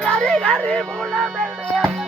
Cari, garri, mula, merdea.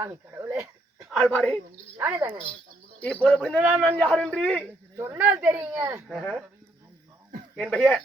சாமி கடவுளே. ஆழ்வாரி நானே தாங்க. இப்போது பின்னதான் நான் யார் என்று சொன்னால் தெரியுங்க. என் பெயர்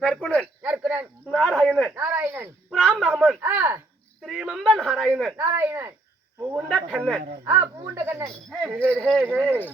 நற்குணன். நற்குணன். நாராயணன். நாராயணன். பிராமகமன். ஆ. ஸ்ரீமந்த நாராயணன். நாராயணன் பூவுண்ட கண்ணன். ஆ பூண்ட கண்ணன். ஹே, ஹே, ஹே.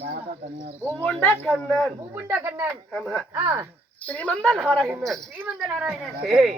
பூவுண்ட கண்ணன். பூவுண்ட கண்ணன். ஆமா. ஆ. நாராயணன். ஸ்ரீமந்த நாராயணன். ஏய்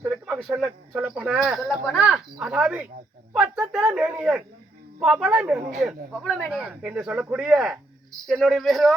சுருக்கமாக சொல்ல சொல்ல போன சொல்ல போனா அதாவது பச்சத்திர மேனியன் பவள மேனியன். என்று சொல்லக்கூடிய என்னுடைய பேரோ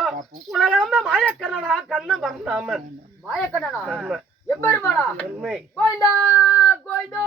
உலகளந்த மாயக்கண்ணனா கண்ண பரந்தாமன் மாயக்கண்ணனா? ஆமா. எம்பெருமானா? உண்மை. கோயிந்தா கோயிந்தோ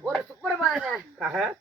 ஒரு சுப்பிரமணியன. ஆக,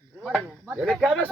எனக்காக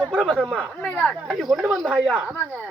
உண்மைதான். நீ கொண்டு வந்தாயா?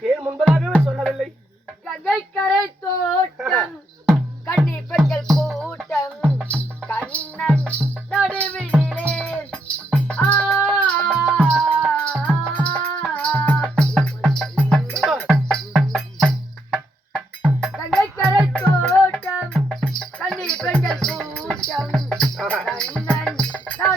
ஏன் முன்பதாகவே சொல்லவில்லை.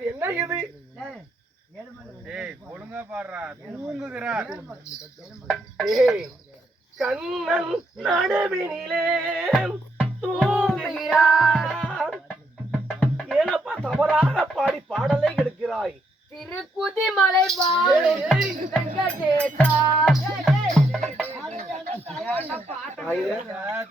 ஆழ்வார் என்ன இது? ஒழுங்கா பாடுறா தூங்குகிறார். கண்ணன் நடுவினிலே தூங்குகிறார். ஏனப்பா தவறாக பாடி பாடலை எடுக்கிறாய்? திருக்குதி மலை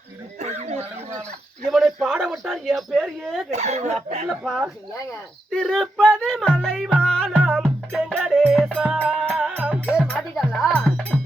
திருப்பதி மலைவாழம் இவனை பாட விட்டால் என் பேர் ஏன் கிடைக்கிறது அப்படி இல்லப்பா. ஏங்க. திருப்பதி மலைவானம் வெங்கடேசா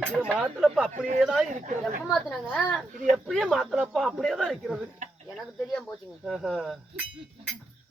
இது மாத்தலப்பா அப்படியே தான் இருக்கிறது. எப்ப மாத்துனாங்க? இது எப்படியே மாத்தலப்பா அப்படியே தான் இருக்கிறது. எனக்கு தெரியாம போச்சுங்க.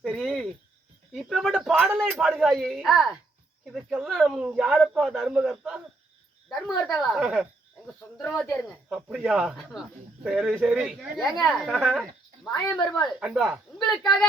சரி இப்ப மட்டும் பாடலை பாடுகாயி. இதுக்கெல்லாம் யாரப்பா தர்மகர்த்தா? தர்மகர்த்தாங்களா எங்க சுந்தரமா தேருங்க அப்படியா? சரி சரி. ஏங்க. மாயம் பெருமாள் அன்பா. உங்களுக்காக.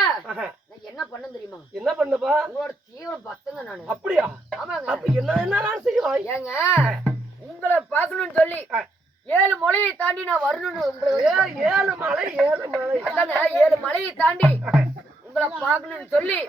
நான் என்ன பண்ண தெரியுமா? என்ன பண்ணப்பா? உங்களோட தீவிர பக்தங்க நானு. அப்படியா? ஆமாங்க. அப்ப என்ன என்ன நான் செய்வாய் ஏங்க உங்களை பார்க்கணும்னு சொல்லி. ஏழு மலையை தாண்டி நான் வரணும்னு உங்களை ஏ- ஏழு மலை ஏழு மலை. அதாங்க ஏழு மலையை தாண்டி உங்களை பார்க்கணும்னு சொல்லி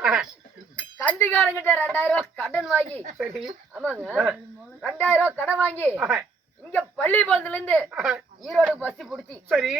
தந்திகாரங்கிட்ட ரெண்டாயிரம் ரூபாய் கடன் வாங்கி சரி. ஆமாங்க ரெண்டாயிரம் ரூபாய் கடன் வாங்கி இங்க பள்ளிப்பாளத்துல இருந்து ஈரோடு பஸ் பிடிச்சி சரி.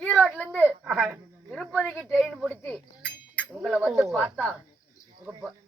ஈரோட்ல இருந்து திருப்பதிக்கு ட்ரெயின் பிடிச்சி உங்களை வந்து பார்த்தா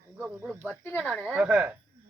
உங்க உங்களுக்கு பக்திங்க நானு.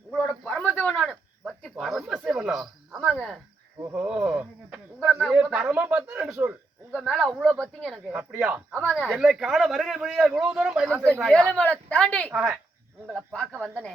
உங்களோட பரமசிவன் நானு. பக்தி பரமசிவன்? ஆமாங்க. ஓஹோ. உங்க மேல அவ்வளவு பக்திங்க எனக்கு. அப்படியா? ஆமாங்க. என்னை காண வருகை வழியா இவ்வளவு தூரம் பயணம்? ஏழுமலை தாண்டி உங்களை பார்க்க வந்தனே.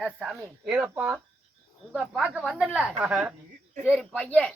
ஏ சாமி? ஏனப்பா உங்களை பார்க்க வந்தன்ல. சரி பையன்.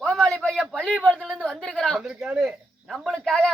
கோமாளி பையன் பள்ளிப்பாளத்துல இருந்து வந்திருக்கிறான். வந்திருக்கானே. நம்மளுக்காக.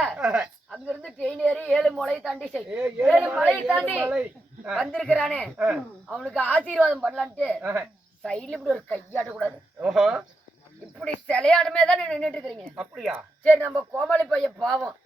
அங்க இருந்து ட்ரெயின் ஏறி ஏழு மலை தாண்டி ஏழு ஏழு மலை மலை, தாண்டி வந்திருக்கிறானே. அவனுக்கு ஆசீர்வாதம் பண்ணலான்ட்டு. சைடுல இப்படி ஒரு கையாட்ட கூடாது இப்படி சிலையாடுமே தான் நின்னுட்டு இருக்கிறீங்க அப்படியா? சரி நம்ம கோமாளி பையன் பாவம்.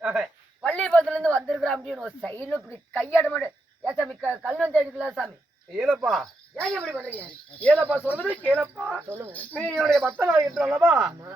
பள்ளிப்பாளத்துல இருந்து வந்திருக்கிறான் அப்படின்னு ஒரு சைடுல இப்படி கையாட மாட்டேன். ஏன் சாமி கல் வந்து எடுக்கலாம் சாமி. ஏனப்பா ஏங்க இப்படி பண்றீங்க? ஏனப்பா சொல்றது கேளப்பா. சொல்லுங்க. நீ என்னுடைய பக்தனா என்று அல்லவா?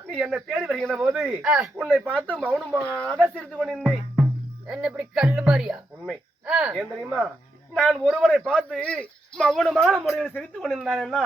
நீ என்னை தேடி வருகின்ற போது. உன்னை பார்த்து மௌனமாக சிரித்து கொண்டிருந்தேன். என்ன இப்படி கல்லு மாதிரியா? உண்மை. ஏன் தெரியுமா? நான் ஒருவரை பார்த்து மௌனமான முறையில் சிரித்து கொண்டிருந்தானேன்னா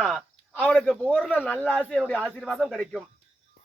அவனுக்கு பூர்ண நல்ல ஆசை என்னுடைய ஆசீர்வாதம் கிடைக்கும்.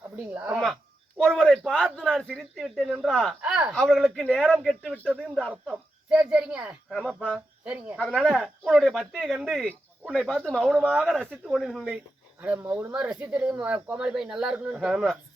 அப்படிங்களா? ஆமா. ஒருவரை பார்த்து நான் சிரித்து விட்டேன் என்றா அவர்களுக்கு நேரம் கெட்டு விட்டது இந்த அர்த்தம். சரி சரிங்க. ஆமாப்பா. சரிங்க. அதனால உன்னுடைய பக்தியை கண்டு உன்னை பார்த்து மௌனமாக ரசித்து கொண்டிருந்தேன். அட மௌனமா ரசித்து கோமாளி பையன் நல்லா சரி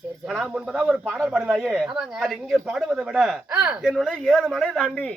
சரி. ஆனா முன்பதா ஒரு பாடல் பாடினாயே. அது இங்கே பாடுவதை விட ஆ, என்னுடைய ஏழு மலை தாண்டி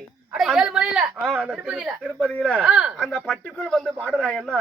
திருப்பதியில. அந்த பட்டிக்குள் வந்து பாடுறாங்கன்னா.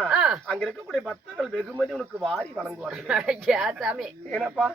அங்க இருக்கக்கூடிய பக்தர்கள் வெகுமதி உனக்கு வாரி சாமி. ஏனப்பா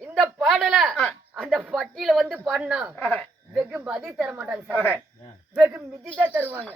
இந்த பாடல. அந்த பட்டியல வந்து பாடினா வெகு மதி தர மாட்டாங்க ஆஹா, வெகு மிதி தான் தருவாங்க.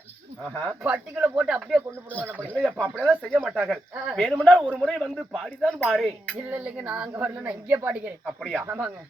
பட்டிக்குள்ள போட்டு அப்படியே கொண்டு போடுவாங்க. இல்லையப்பா அப்படியெல்லாம் செய்ய மாட்டார்கள். ஆ, வேணுமென்றா ஒரு முறை வந்து பாடிதான் பாரு இல்ல இல்லைங்க நான் அங்க வரல நான் இங்கே பாடிக்கிறேன். அப்படியா? ஆமாங்க.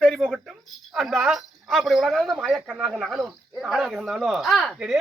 சரி போகட்டும். அன்பா அப்படி உலகாந்த மாயக்கண்ணாக நானும் நானாக இருந்தாலும் சரி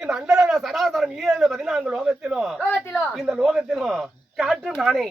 இந்த அண்டர சராசரம் ஏழு பதினான்கு லோகத்திலும் லோகத்திலோ? இந்த லோகத்திலும் காற்றும் நானே.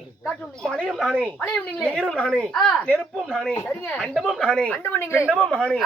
மழையும் நானே. நீரும் நானே. நெருப்பும் நானே. அண்டமும் நானே. பிண்டமும் நானே.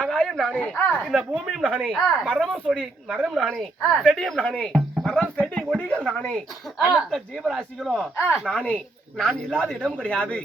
ஆகாயம் நானே. இந்த பூமியும் நானே. மரமும் சொடி மரம் நானே. செடியும் நானே. மரம் செடி கொடிகள் நானே. அனைத்த ஜீவராசிகளும். நானே. நான் இல்லாத இடம் கிடையாது.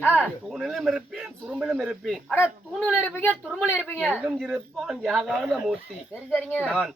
தூணிலும் இருப்பேன் துரும்பிலும் இருப்பேன். தூணுல இருப்பீங்க துருமுல இருப்பீங்க. எங்கும் இருப்பான் யாகான மூர்த்தி. சரி சரிங்க. நான்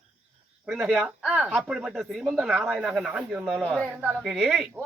புரிந்தகையா அப்படிப்பட்ட ஸ்ரீமந்த நாராயணாக நான் இருந்தாலும்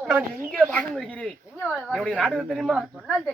நான் எங்கே வாழ்ந்து வருகிறேன் என்னுடைய நாடு தெரியுமா? சொன்னால்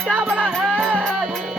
下不来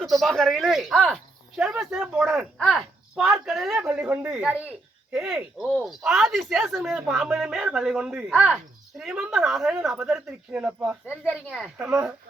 சங்கு துபாகரையிலே ஆ. செல்வ சிறப்புடன் பார்க்கடலே பள்ளி கொண்டு ஆதி சேசன் மேல் பாம்பன மேல் பள்ளி கொண்டு ஸ்ரீமந்த நாராயணன் அவதரித்திருக்கிறேனப்பா சரி சரிங்க.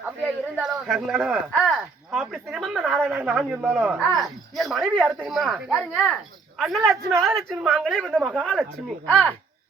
அப்படியா இருந்தாலும். அப்படி ஸ்ரீமந்த நாராயணன் நான் இருந்தாலும் என் மனைவி யார் தெரியுமா? யாருங்க? அன்னலட்சுமி ஆதிலட்சுமி மாங்களே இந்த மகாலட்சுமி.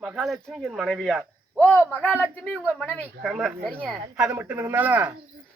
மகாலட்சுமி என் மனைவியார் ஓ மகாலட்சுமி உங்க மனைவி. சரிங்க. அது மட்டும் இருந்தாலும்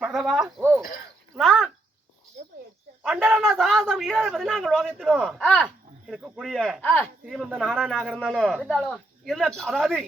மகவா ஓ. நான் அண்டரண்ணா சாசம் ஈரல் பதினான்கு லோகத்திலும் ஆ. இருக்கக்கூடிய ஸ்ரீமந்த நாராயணாக இருந்தாலும் அதாவது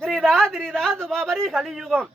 திரிதா திரிதா துபாபரி கலியுகம்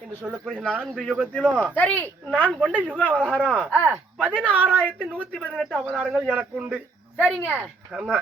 என்று சொல்லக்கூடிய நான்கு யுகத்திலும் சரி. நான் கொண்ட யுக அவதாரம் பதினாறாயிரத்தி நூத்தி பதினெட்டு அவதாரங்கள் எனக்கு உண்டு. சரிங்க. ஆமா.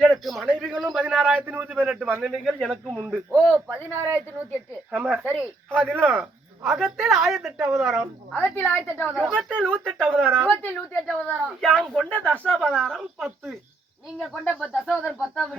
எனக்கு மனைவிகளும் பதினாறாயிரத்தி நூத்தி பதினெட்டு மனைவிகள் எனக்கும் உண்டு. ஓ பதினாறாயிரத்தி நூத்தி எட்டு. ஆமா. சரி. அதிலும் அகத்தில் ஆயிரத்தி எட்டு அவதாரம். அகத்தில் ஆயிரத்தி எட்டு அவதாரம். யுகத்தில் நூத்தி எட்டு அவதாரம். யுகத்தில் நூத்தி எட்டு அவதாரம். யாம் கொண்ட தசாவதாரம் பத்து. நீங்க கொண்ட தசாவதாரம் பத்தாம்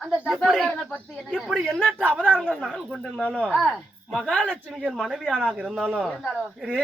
அந்த தசாவதாரங்கள் பத்து இப்படி எண்ணற்ற அவதாரங்கள் நான் கொண்டிருந்தாலும் ஆ, மகாலட்சுமி என் மனைவியாராக இருந்தாலும் இருந்தாலும் சரி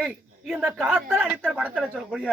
இந்த காத்தல் அடித்தல் படத்துல சொல்லக்கூடிய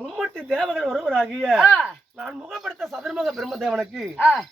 மும்மூர்த்தி தேவர்கள் ஒருவராகிய நான் முகப்படுத்த சதுர்முக பிரம்மதேவனுக்கு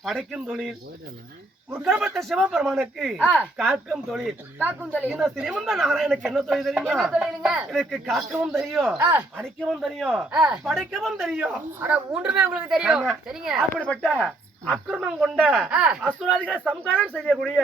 படைக்கும் தொழில் முகப்படுத்த சிவபெருமானுக்கு காக்கும் தொழில். காக்கும் தொழில். இந்த சிறிமந்த நாராயணுக்கு என்ன தொழில் தெரியுமா? எனக்கு காக்கவும் தெரியும். அடிக்கவும் தெரியும். படைக்கவும் தெரியும். மூன்றுமே உங்களுக்கு தெரியும். சரிங்க. அப்படிப்பட்ட அக்கிரமம் கொண்ட. அசுராதிகளை சம்காரம் செய்யக்கூடிய.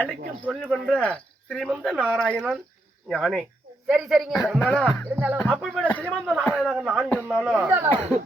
அழிக்கும் தொழில் கொண்ட ஸ்ரீமந்த நாராயணன் ஞானி. சரி சரிங்க. அப்படிப்பட்ட நாராயணன் நான்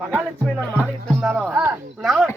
மகாலட்சுமி நான் மாறிட்டு இருந்தாலும். நான்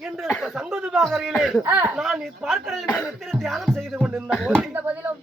இன்று சங்கதுபாகரிலே ஆ. நான் பார்க்கடலில் நித்திர தியானம் செய்து கொண்டிருந்த போது இந்த பதிலும்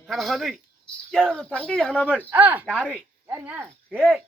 எனது தங்கையானவள் ஆ, யாரு? யாருங்க? ஏய்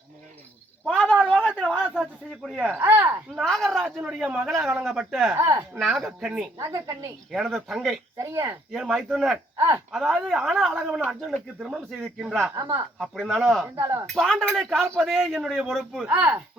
பாதாள லோகத்தில் வாழசாட்சி செய்யக்கூடிய நாகராஜனுடைய மகளாக வழங்கப்பட்ட நாகக்கண்ணி. நாகக்கண்ணி. எனது தங்கை. என் மைத்துனர். அதாவது ஆனா அழகவன் அர்ஜுனுக்கு திருமணம் செய்திருக்கின்றார். அப்படி இருந்தாலும். பாண்டவனை காப்பதே என்னுடைய பொறுப்பு.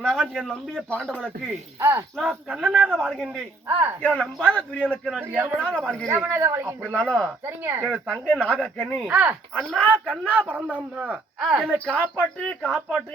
நான் என் நம்பிய பாண்டவனுக்கு நான் கண்ணனாக வாழ்கின்றேன். என் நம்பாத துரியனுக்கு நான் ஏமனாக வாழ்கிறேன். அப்படி இருந்தாலும் எனது தங்கை நாகக்கண்ணி அண்ணா கண்ணா பறந்தாம்னா. என்னை காப்பாற்று காப்பாற்று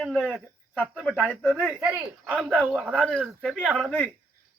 சத்தமிட்டு அழைத்தது. சரி. அந்த அதாவது செவியானது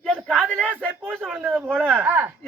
என் காதிலே செப்பூசி விழுந்தது போல.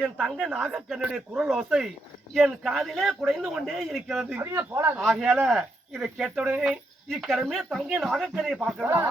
என் தங்க நாகக்கண்ணுடைய குரல் ஓசை என் காதிலே குறைந்து கொண்டே இருக்கிறது. ஆகையால இதை கேட்டவுடனே இக்கடமே தங்கை நாகக்கண்ணியை பார்க்கலாம்